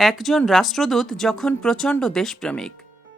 একজন রাষ্ট্রদূত যখন প্রচণ্ড দেশপ্রেমিক,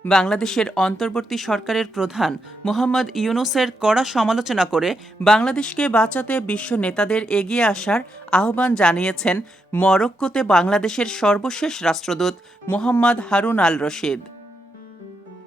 বাংলাদেশের অন্তর্বর্তী সরকারের প্রধান মোহাম্মদ ইউনুসের কড়া সমালোচনা করে বাংলাদেশকে বাঁচাতে বিশ্ব নেতাদের এগিয়ে আসার আহ্বান জানিয়েছেন মরক্কোতে বাংলাদেশের সর্বশেষ রাষ্ট্রদূত মোহাম্মদ হারুন আল রশিদ।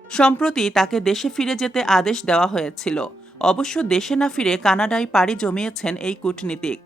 সম্প্রতি তাকে দেশে ফিরে যেতে আদেশ দেওয়া হয়েছিল। অবশ্য দেশে না ফিরে কানাডায় পাড়ি জমিয়েছেন এই কূটনীতিক।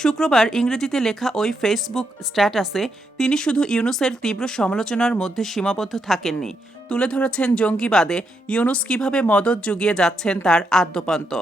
শুক্রবার ইংরেজিতে লেখা ওই ফেসবুক স্ট্যাটাসে তিনি শুধু ইউনুসের তীব্র সমালোচনার মধ্যে সীমাবদ্ধ থাকেননি। তুলে ধরেছেন জঙ্গিবাদে ইউনুস কীভাবে মদত জুগিয়ে যাচ্ছেন তার আদ্যপান্ত।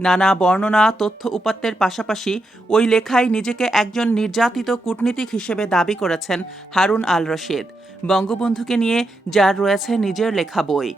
নানা বর্ণনা, তথ্য উপাত্তের পাশাপাশি ওই লেখায় নিজেকে একজন নির্যাতিত কূটনীতিক হিসেবে দাবি করেছেন হারুন আল রশিদ। বঙ্গবন্ধুকে নিয়ে যার রয়েছে নিজের লেখা বই।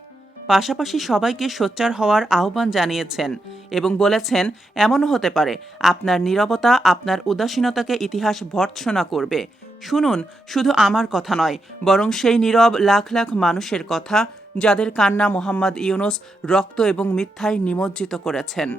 পাশাপাশি সবাইকে সোচ্চার হওয়ার আহ্বান জানিয়েছেন এবং বলেছেন, এমনও হতে পারে, আপনার নীরবতা আপনার উদাসীনতাকে ইতিহাস ভর্ৎসনা করবে। শুনুন, শুধু আমার কথা নয়, বরং সেই নীরব লাখ লাখ মানুষের কথা যাদের কান্না মোহাম্মদ ইউনুস রক্ত এবং মিথ্যায় নিমজ্জিত করেছেন।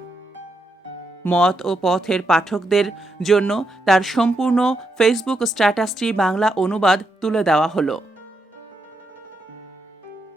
মত ও পথের পাঠকদের জন্য তার সম্পূর্ণ ফেসবুক স্ট্যাটাসটি বাংলা অনুবাদ তুলে দেওয়া হলো।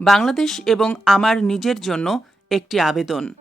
বাংলাদেশ এবং আমার নিজের জন্য একটি আবেদন।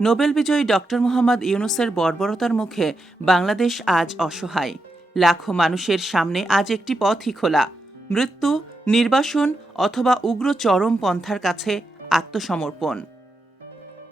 নোবেল বিজয়ী ডক্টর মোহাম্মদ ইউনুসের বর্বরতার মুখে বাংলাদেশ আজ অসহায়। লাখো মানুষের সামনে আজ একটি পথই খোলা। মৃত্যু, নির্বাসন অথবা উগ্র চরম পন্থার কাছে আত্মসমর্পণ।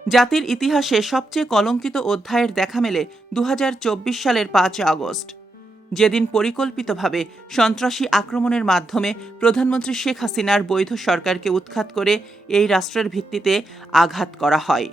জাতির ইতিহাসে সবচেয়ে কলঙ্কিত অধ্যায়ের দেখা মেলে দু হাজার চব্বিশ সালের পাঁচ আগস্ট। যেদিন পরিকল্পিতভাবে সন্ত্রাসী আক্রমণের মাধ্যমে প্রধানমন্ত্রী শেখ হাসিনার বৈধ সরকারকে উৎখাত করে এই রাষ্ট্রের ভিত্তিতে আঘাত করা হয়।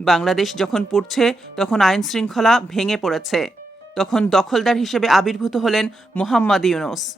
বাংলাদেশ যখন পড়ছে, তখন আইন শৃঙ্খলা ভেঙে পড়েছে। তখন দখলদার হিসেবে আবির্ভূত হলেন মোহাম্মদ ইউনুস।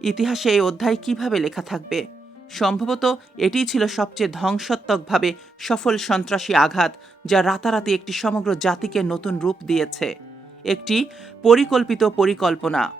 ইতিহাসে এই অধ্যায় কীভাবে লেখা থাকবে? সম্ভবত এটিই ছিল সবচেয়ে ধ্বংসাত্মকভাবে সফল সন্ত্রাসী আঘাত, যা রাতারাতি একটি সমগ্র জাতিকে নতুন রূপ দিয়েছে। একটি পরিকল্পিত পরিকল্পনা।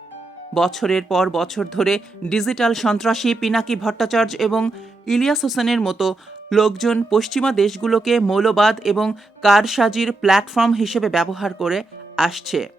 বছরের পর বছর ধরে ডিজিটাল সন্ত্রাসী পিনাকি ভট্টাচার্য এবং ইলিয়াস হোসেনের মতো লোকজন পশ্চিমা দেশগুলোকে মৌলবাদ এবং কারসাজির প্ল্যাটফর্ম হিসেবে ব্যবহার করে আসছে।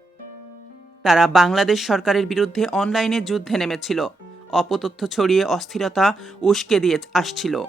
তারা বাংলাদেশ সরকারের বিরুদ্ধে অনলাইনে যুদ্ধে নেমেছিল। অপতথ্য ছড়িয়ে অস্থিরতা উস্কে দিয়ে আসছিল।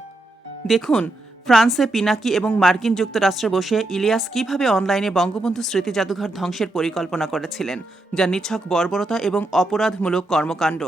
দেখুন ফ্রান্সে পিনাকি এবং মার্কিন যুক্তরাষ্ট্রে বসে ইলিয়াস কীভাবে অনলাইনে বঙ্গবন্ধু স্মৃতি জাদুঘর ধ্বংসের পরিকল্পনা করেছিলেন, যা নিছক বর্বরতা এবং অপরাধমূলক কর্মকাণ্ড।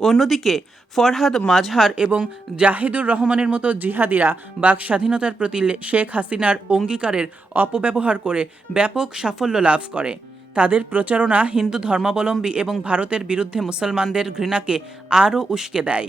অন্যদিকে, ফরহাদ মাজহার এবং জাহিদুর রহমানের মতো জিহাদিরা বাক স্বাধীনতার প্রতি শেখ হাসিনার অঙ্গীকারের অপব্যবহার করে ব্যাপক সাফল্য লাভ করে। তাদের প্রচারণা হিন্দু ধর্মাবলম্বী এবং ভারতের বিরুদ্ধে মুসলমানদের ঘৃণাকে আরও উস্কে দেয়।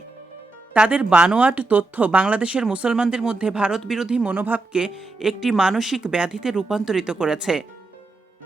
তাদের বানোয়াট তথ্য বাংলাদেশের মুসলমানদের মধ্যে ভারত বিরোধী মনোভাবকে একটি মানসিক ব্যাধিতে রূপান্তরিত করেছে।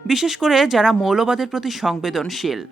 বিশেষ করে যারা মৌলবাদের প্রতি সংবেদনশীল।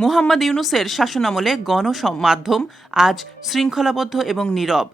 মোহাম্মদ ইউনুসের শাসনামলে গণমাধ্যম আজ শৃঙ্খলাবদ্ধ এবং নীরব।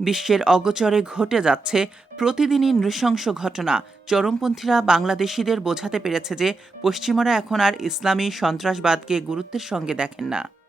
বিশ্বের অগোচরে ঘটে যাচ্ছে প্রতিদিনই নৃশংস ঘটনা। চরমপন্থীরা বাংলাদেশিদের বোঝাতে পেরেছে যে পশ্চিমারা এখন আর ইসলামী সন্ত্রাসবাদকে গুরুত্বের সঙ্গে দেখেন না।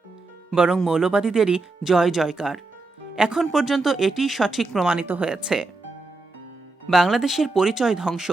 বরং মৌলবাদীদেরই জয় জয়কার। এখন পর্যন্ত এটি সঠিক প্রমাণিত হয়েছে। বাংলাদেশের পরিচয় ধ্বংস।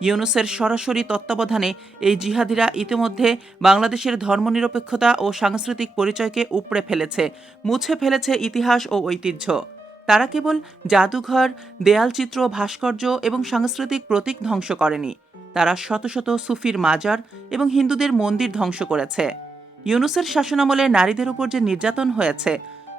ইউনুসের সরাসরি তত্ত্বাবধানে এই জিহাদিরা ইতিমধ্যে বাংলাদেশের ধর্মনিরপেক্ষতা ও সাংস্কৃতিক পরিচয়কে উপড়ে ফেলেছে, মুছে ফেলেছে ইতিহাস ও ঐতিহ্য। তারা কেবল জাদুঘর দেয়ালচিত্র ভাস্কর্য এবং সাংস্কৃতিক প্রতীক ধ্বংস করেনি। তারা শত শত সুফির মাজার এবং হিন্দুদের মন্দির ধ্বংস করেছে। ইউনুসের শাসনামলে নারীদের উপর যে নির্যাতন হয়েছে,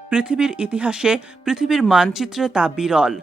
পৃথিবীর ইতিহাসে পৃথিবীর মানচিত্রে তা বিরল।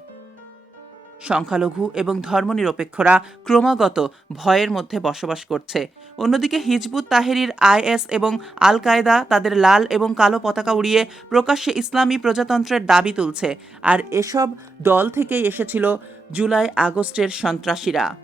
সংখ্যালঘু এবং ধর্মনিরপেক্ষরা ক্রমাগত ভয়ের মধ্যে বসবাস করছে। অন্যদিকে হিজবুত তাহেরির আইএস এবং আল কায়দা তাদের লাল এবং কালো পতাকা উড়িয়ে প্রকাশ্যে ইসলামী প্রজাতন্ত্রের দাবি তুলছে। আর এসব দল থেকেই এসেছিল জুলাই আগস্টের সন্ত্রাসীরা।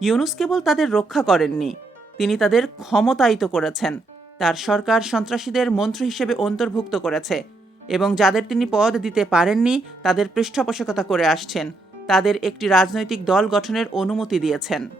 ইউনুস কেবল তাদের রক্ষা করেননি, তিনি তাদের ক্ষমতায়িত করেছেন। তার সরকার সন্ত্রাসীদের মন্ত্রী হিসেবে অন্তর্ভুক্ত করেছে এবং যাদের তিনি পদ দিতে পারেননি, তাদের পৃষ্ঠপোষকতা করে আসছেন। তাদের একটি রাজনৈতিক দল গঠনের অনুমতি দিয়েছেন।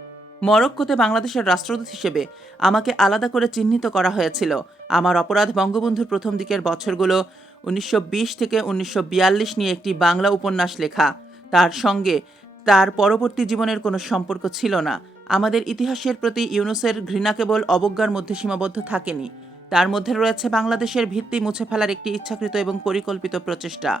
মরক্কোতে বাংলাদেশের রাষ্ট্রদূত হিসেবে আমাকে আলাদা করে চিহ্নিত করা হয়েছিল। আমার অপরাধ বঙ্গবন্ধুর প্রথম দিকের বছরগুলো উনিশশো বিশ থেকে উনিশশো বিয়াল্লিশ নিয়ে একটি বাংলা উপন্যাস লেখা। তার সঙ্গে তার পরবর্তী জীবনের কোনো সম্পর্ক ছিল না। আমাদের ইতিহাসের প্রতি ইউনুসের ঘৃণা কেবল অবজ্ঞার মধ্যে সীমাবদ্ধ থাকেনি। তার মধ্যে রয়েছে বাংলাদেশের ভিত্তি মুছে ফেলার একটি ইচ্ছাকৃত এবং পরিকল্পিত প্রচেষ্টা।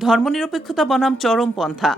ধর্মনিরপেক্ষতা বনাম চরম পন্থা।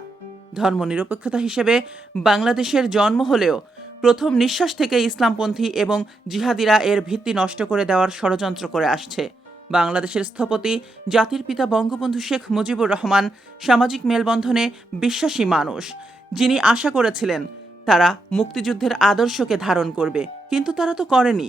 ধর্মনিরপেক্ষতা হিসেবে বাংলাদেশের জন্ম হলেও প্রথম নিঃশ্বাস থেকে ইসলামপন্থী এবং জিহাদিরা এর ভিত্তি নষ্ট করে দেওয়ার ষড়যন্ত্র করে আসছে। বাংলাদেশের স্থপতি, জাতির পিতা বঙ্গবন্ধু শেখ মুজিবুর রহমান সামাজিক মেলবন্ধনে বিশ্বাসী মানুষ, যিনি আশা করেছিলেন তারা মুক্তিযুদ্ধের আদর্শকে ধারণ করবে, কিন্তু তারা তো করেনি।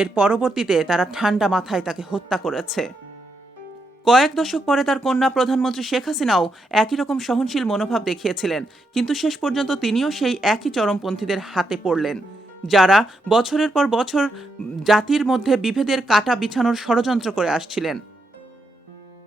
এর পরবর্তীতে তারা ঠান্ডা মাথায় তাকে হত্যা করেছে। কয়েক দশক পরে তার কন্যা প্রধানমন্ত্রী শেখ হাসিনাও একই রকম সহনশীল মনোভাব দেখিয়েছিলেন, কিন্তু শেষ পর্যন্ত তিনিও সেই একই চরমপন্থীদের হাতে পড়লেন, যারা বছরের পর বছর জাতির মধ্যে বিভেদের কাটা বিছানোর ষড়যন্ত্র করে আসছিলেন।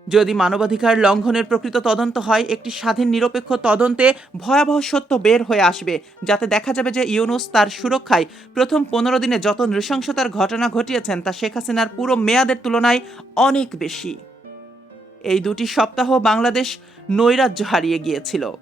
যদি মানবাধিকার লঙ্ঘনের প্রকৃত তদন্ত হয়, একটি স্বাধীন নিরপেক্ষ তদন্তে ভয়াবহ সত্য বের হয়ে আসবে, যাতে দেখা যাবে যে ইউনুস তার সুরক্ষায় প্রথম পনেরো দিনে যত নৃশংসতার ঘটনা ঘটিয়েছেন, তা শেখ হাসিনার পুরো মেয়াদের তুলনায় অনেক বেশি। এই দুটি সপ্তাহ বাংলাদেশ নৈরাজ্য হারিয়ে গিয়েছিল।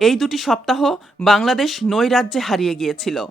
এই দুটি সপ্তাহ বাংলাদেশ নৈরাজ্যে হারিয়ে গিয়েছিল।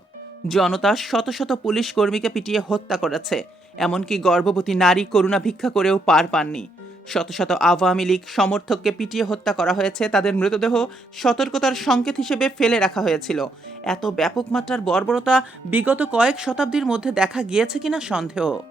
জনতা শত শত পুলিশ কর্মীকে পিটিয়ে হত্যা করেছে। এমনকি গর্ভবতী নারী করুণা ভিক্ষা করেও পার পাননি। শত শত আওয়ামী লীগ সমর্থককে পিটিয়ে হত্যা করা হয়েছে, তাদের মৃতদেহ সতর্কতার সংকেত হিসেবে ফেলে রাখা হয়েছিল। এত ব্যাপক মাত্রার বর্বরতা বিগত কয়েক শতাব্দীর মধ্যে দেখা গিয়েছে কিনা সন্দেহ।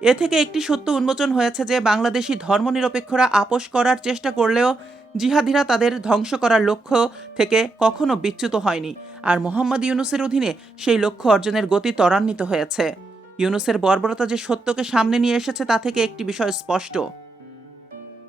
এ থেকে একটি সত্য উন্মোচন হয়েছে যে বাংলাদেশি ধর্মনিরপেক্ষরা আপোষ করার চেষ্টা করলেও জিহাদিরা তাদের ধ্বংস করার লক্ষ্য থেকে কখনো বিচ্যুত হয়নি। আর মোহাম্মদ ইউনুসের অধীনে সেই লক্ষ্য অর্জনের গতি ত্বরান্বিত হয়েছে। ইউনুসের বর্বরতা যে সত্যকে সামনে নিয়ে এসেছে তা থেকে একটি বিষয় স্পষ্ট।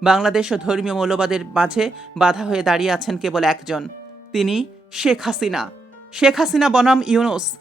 বাংলাদেশ ও ধর্মীয় মৌলবাদের মাঝে বাধা হয়ে দাঁড়িয়ে আছেন কেবল একজন। তিনি শেখ হাসিনা। শেখ হাসিনা বনাম ইউনুস।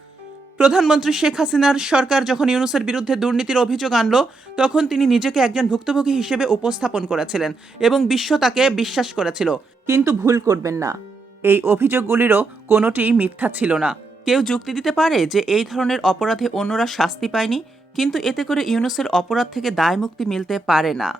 প্রধানমন্ত্রী শেখ হাসিনার সরকার যখন ইউনুসের বিরুদ্ধে দুর্নীতির অভিযোগ আনলো, তখন তিনি নিজেকে একজন ভুক্তভোগী হিসেবে উপস্থাপন করেছিলেন এবং বিশ্ব তাকে বিশ্বাস করেছিল। কিন্তু ভুল করবেন না। এই অভিযোগগুলিরও কোনোটিই মিথ্যা ছিল না। কেউ যুক্তি দিতে পারে যে এই ধরনের অপরাধে অন্যরা শাস্তি পায়নি, কিন্তু এতে করে ইউনুসের অপরাধ থেকে দায়মুক্তি মিলতে পারে না।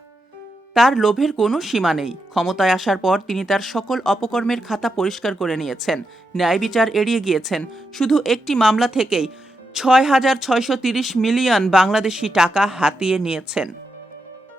তার লোভের কোনো সীমা নেই। ক্ষমতায় আসার পর তিনি তার সকল অপকর্মের খাতা পরিষ্কার করে নিয়েছেন। ন্যায় বিচার এড়িয়ে গিয়েছেন। শুধু একটি মামলা থেকেই ছয় হাজার ছয়শো তিরিশ মিলিয়ন বাংলাদেশি টাকা হাতিয়ে নিয়েছেন।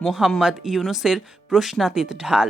মোহাম্মদ ইউনুসের প্রশ্নাতীত ঢাল।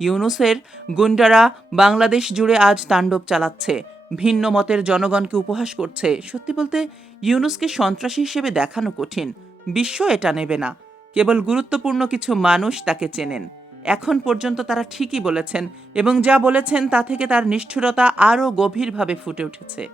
ইউনুসের গুন্ডারা বাংলাদেশ জুড়ে আজ তাণ্ডব চালাচ্ছে। ভিন্ন মতের জনগণকে উপহাস করছে। সত্যি বলতে, ইউনুসকে সন্ত্রাসী হিসেবে দেখানো কঠিন। বিশ্ব এটা নেবে না। কেবল গুরুত্বপূর্ণ কিছু মানুষ তাকে চেনেন। এখন পর্যন্ত তারা ঠিকই বলেছেন এবং যা বলেছেন তা থেকে তার নিষ্ঠুরতা আরও গভীরভাবে ফুটে উঠেছে।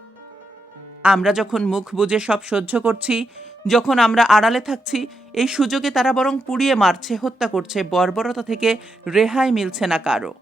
আমরা যখন মুখ বুজে সব সহ্য করছি, যখন আমরা আড়ালে থাকছি, এই সুযোগে তারা বরং পুড়িয়ে মারছে, হত্যা করছে, বর্বরতা থেকে রেহাই মিলছে না কারও।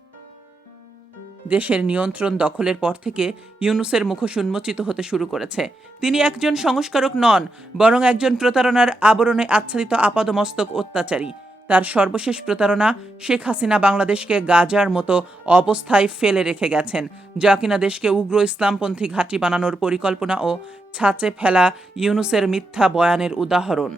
দেশের নিয়ন্ত্রণ দখলের পর থেকে ইউনুসের মুখোশ উন্মোচিত হতে শুরু করেছে। তিনি একজন সংস্কারক নন, বরং একজন প্রতারণার আবরণে আচ্ছাদিত আপাদমস্তক অত্যাচারী। তার সর্বশেষ প্রতারণা শেখ হাসিনা বাংলাদেশকে গাজার মতো অবস্থায় ফেলে রেখে গেছেন, যা কিনা দেশকে উগ্র ইসলামপন্থী ঘাঁটি বানানোর পরিকল্পনা ও ছাঁচে ফেলা ইউনুসের মিথ্যা বয়ানের উদাহরণ।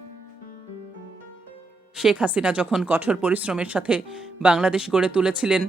শেখ হাসিনা যখন কঠোর পরিশ্রমের সাথে বাংলাদেশ গড়ে তুলেছিলেন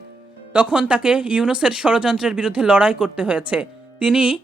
তখন তাকে ইউনুসের ষড়যন্ত্রের বিরুদ্ধে লড়াই করতে হয়েছে। তিনি,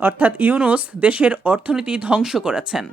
অর্থাৎ ইউনুস, দেশের অর্থনীতি ধ্বংস করেছেন,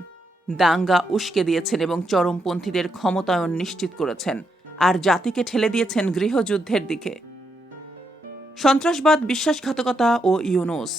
দাঙ্গা উস্কে দিয়েছেন এবং চরমপন্থীদের ক্ষমতায়ন নিশ্চিত করেছেন আর জাতিকে ঠেলে দিয়েছেন গৃহযুদ্ধের দিকে। সন্ত্রাসবাদ, বিশ্বাসঘাতকতা ও ইউনুস।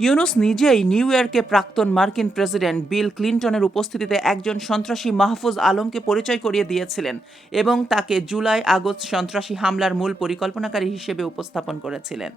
ইউনুস নিজেই নিউ ইয়র্কে প্রাক্তন মার্কিন প্রেসিডেন্ট বিল ক্লিন্টনের উপস্থিতিতে একজন সন্ত্রাসী মাহফুজ আলমকে পরিচয় করিয়ে দিয়েছিলেন এবং তাকে জুলাই আগস্ট সন্ত্রাসী হামলার মূল পরিকল্পনাকারী হিসেবে উপস্থাপন করেছিলেন।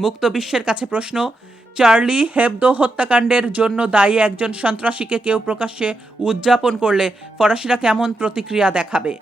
মুক্ত বিশ্বের কাছে প্রশ্ন, চার্লি হেবদো হত্যাকাণ্ডের জন্য দায়ী একজন সন্ত্রাসীকে কেউ প্রকাশ্যে উদযাপন করলে ফরাসিরা কেমন প্রতিক্রিয়া দেখাবে?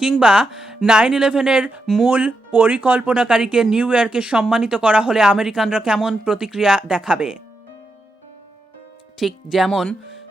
কিংবা নাইন ইলেভেনের মূল পরিকল্পনাকারীকে নিউ ইয়র্কে সম্মানিত করা হলে আমেরিকানরা কেমন প্রতিক্রিয়া দেখাবে? ঠিক যেমন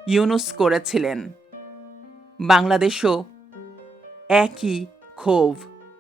ইউনুস করেছিলেন। বাংলাদেশও একই ক্ষোভ,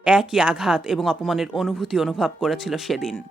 একই আঘাত এবং অপমানের অনুভূতি অনুভব করেছিল সেদিন।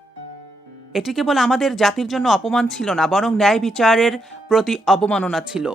এটি কেবল আমাদের জাতির জন্য অপমান ছিল না, বরং ন্যায় বিচারের প্রতি অবমাননা ছিল।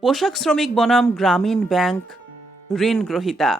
পোশাক শ্রমিক বনাম গ্রামীণ ব্যাংক ঋণ গ্রহিতা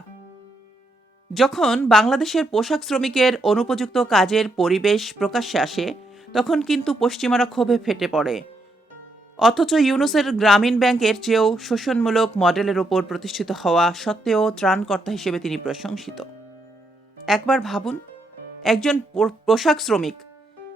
যখন বাংলাদেশের পোশাক শ্রমিকের অনুপযুক্ত কাজের পরিবেশ প্রকাশ্যে আসে, তখন কিন্তু পশ্চিমারা ক্ষোভে ফেটে পড়ে। অথচ ইউনুসের গ্রামীণ ব্যাংকের চেয়েও শোষণমূলক মডেলের ওপর প্রতিষ্ঠিত হওয়া সত্ত্বেও ত্রাণকর্তা হিসেবে তিনি প্রশংসিত। একবার ভাবুন, একজন পোশাক শ্রমিক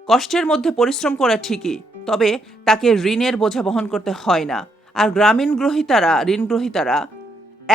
কষ্টের মধ্যে পরিশ্রম করা ঠিকই, তবে তাকে ঋণের বোঝা বহন করতে হয় না। আর গ্রামীণ গ্রহীতারা, ঋণ গ্রহীতারা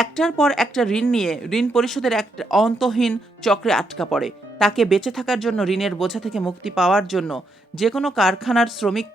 একটার পর একটা ঋণ নিয়ে ঋণ পরিশোধের একটা অন্তহীন চক্রে আটকা পড়ে। তাকে বেঁচে থাকার জন্য ঋণের বোঝা থেকে মুক্তি পাওয়ার জন্য যে কোনো কারখানার শ্রমিক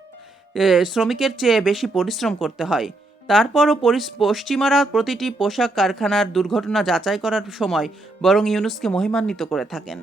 শ্রমিকের চেয়ে বেশি পরিশ্রম করতে হয়। তারপরও পশ্চিমারা প্রতিটি পোশাক কারখানার দুর্ঘটনা যাচাই করার সময় বরং ইউনুসকে মহিমান্বিত করে থাকেন।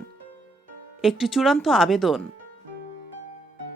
একটি চূড়ান্ত আবেদন।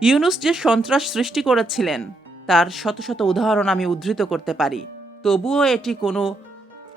ইউনুস যে সন্ত্রাস সৃষ্টি করেছিলেন, তার শত শত উদাহরণ আমি উদ্ধৃত করতে পারি। তবুও এটি কোনো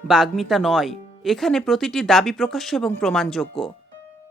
বাগ্মিতা নয়। এখানে প্রতিটি দাবি প্রকাশ্য এবং প্রমাণযোগ্য।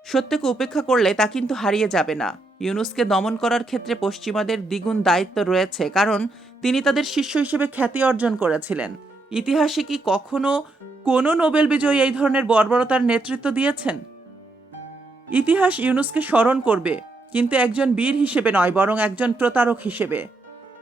সত্যকে উপেক্ষা করলে তা কিন্তু হারিয়ে যাবে না। ইউনুসকে দমন করার ক্ষেত্রে পশ্চিমাদের দ্বিগুণ দায়িত্ব রয়েছে, কারণ তিনি তাদের শিষ্য হিসেবে খ্যাতি অর্জন করেছিলেন। ইতিহাসে কি কখনো কোনো নোবেল বিজয়ী এই ধরনের বর্বরতার নেতৃত্ব দিয়েছেন? ইতিহাস ইউনুসকে স্মরণ করবে, কিন্তু একজন বীর হিসেবে নয়, বরং একজন প্রতারক হিসেবে।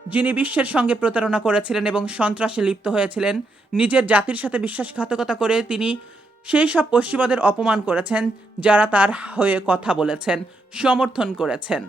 যিনি বিশ্বের সঙ্গে প্রতারণা করেছিলেন এবং সন্ত্রাসে লিপ্ত হয়েছিলেন, নিজের জাতির সাথে বিশ্বাসঘাতকতা করে তিনি সেই সব পশ্চিমাদের অপমান করেছেন, যারা তার হয়ে কথা বলেছেন, সমর্থন করেছেন।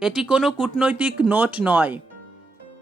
এটি কোনো কূটনৈতিক নোট নয়।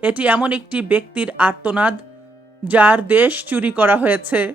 এটি এমন একটি ব্যক্তির আর্তনাদ, যার দেশ চুরি করা হয়েছে,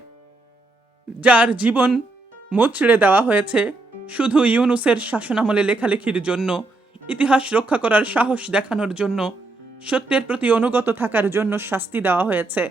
যার জীবন মুচড়ে দেওয়া হয়েছে, শুধু ইউনুসের শাসনামলে লেখালেখির জন্য। ইতিহাস রক্ষা করার সাহস দেখানোর জন্য, সত্যের প্রতি অনুগত থাকার জন্য শাস্তি দেওয়া হয়েছে।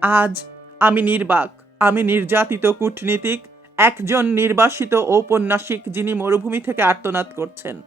আজ আমি নির্বাক, আমি নির্যাতিত কূটনীতিক, একজন নির্বাসিত ঔপন্যাসিক যিনি মরুভূমি থেকে আর্তনাদ করছেন।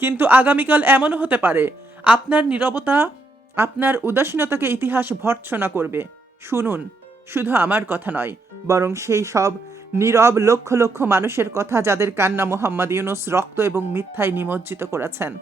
কিন্তু আগামীকাল এমন হতে পারে, আপনার নীরবতা, আপনার উদাসীনতাকে ইতিহাস ভর্ৎসনা করবে। শুনুন, শুধু আমার কথা নয়, বরং সেই সব নীরব লক্ষ লক্ষ মানুষের কথা যাদের কান্না মোহাম্মদ ইউনুস রক্ত এবং মিথ্যায় নিমজ্জিত করেছেন।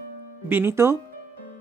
বিনীত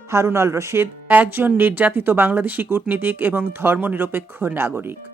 হারুন আল রশিদ, একজন নির্যাতিত বাংলাদেশি কূটনীতিক এবং ধর্মনিরপেক্ষ নাগরিক।